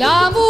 呀木。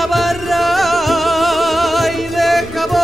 una barra y de jabón.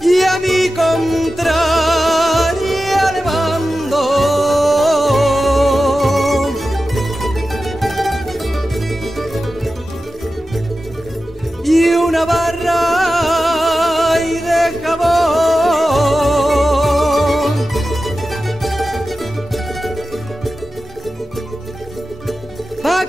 Y a mi contra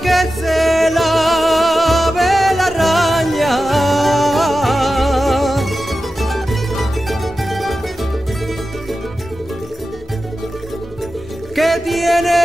que se lave la raña. Que tiene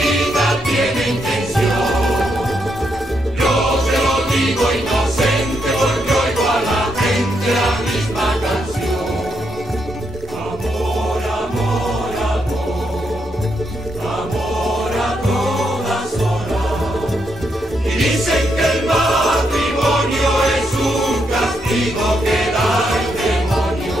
castigo que da el demonio.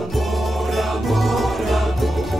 Amor, amor, amor,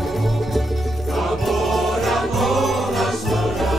amor, amor, azora.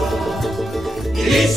Y